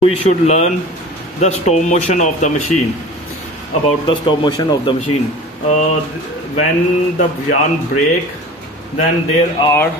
we should learn the stop motion of the machine about the stop motion of the machine. Uh, when the yarn break then there are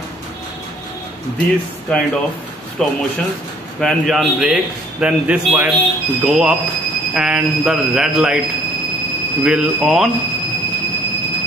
these kind of stop motions. When yarn break then this wire go up and the red light will on.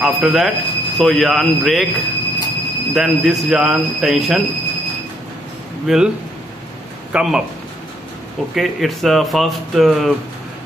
After that so yarn break then this yarn tension will come up okay it's a fast uh,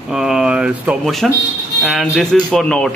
uh, stop motion and this is for knot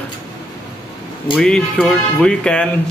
we should we can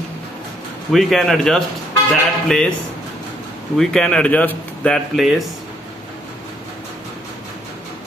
we can adjust that place. We can adjust that place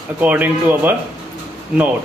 according to our knot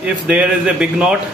if there is a big knot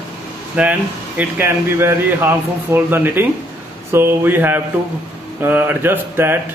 then it can be very harmful for the knitting. So we have to uh, adjust that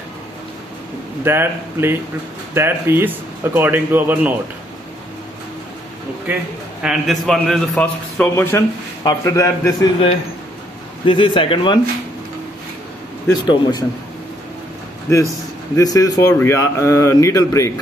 that that piece according to our note. Okay? And this one is the first stop motion. After that this is a this is second one. This stop motion. This this is for uh, needle break.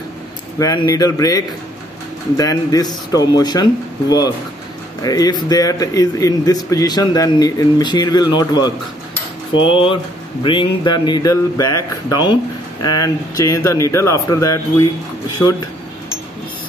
When needle break then this stop motion work. If that is in this position then machine will not work. For bring the needle back down and change the needle. After that we should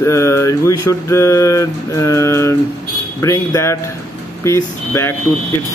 uh, we should uh, uh, bring that piece back to its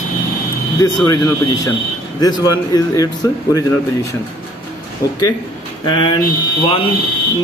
this original position. This one is its original position. Okay? And one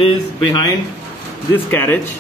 is behind this carriage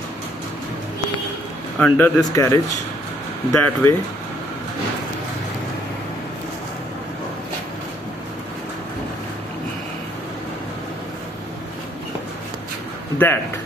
under this carriage that way that.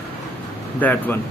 That one.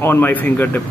On my fingertip.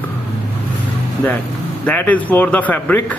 That. That is for the fabric.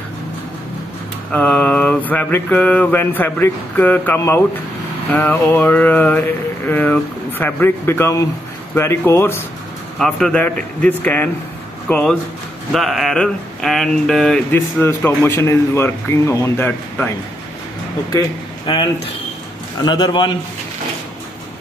Uh, fabric uh, when fabric uh, come out uh, or uh, uh, fabric become very coarse after that this can cause the error and this stop motion is working on that time. Okay? And another one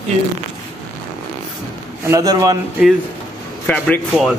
is another one is fabric fall.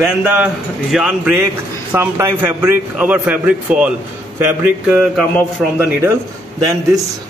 When the yarn break sometime fabric our fabric fall. Fabric uh, come up from the needle then this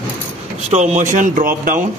stop motion drop down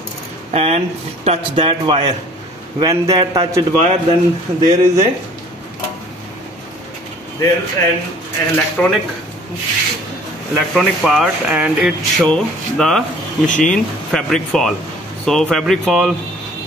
and touch that wire. When they touch the wire then there is a there an electronic electronic part and it show the machine fabric fall so fabric fall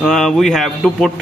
uh, we have to put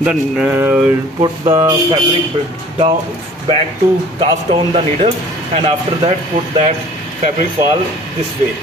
the uh, put the fabric down back to cast on the needle and after that put that fabric fall this way.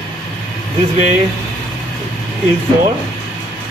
This way is for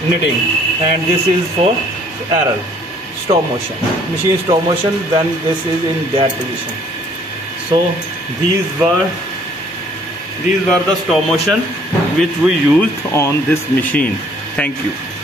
knitting and this is for arrow stop motion. Machine stop motion then this is in that position. So these were these were the stop motion which we used on this machine Thank you.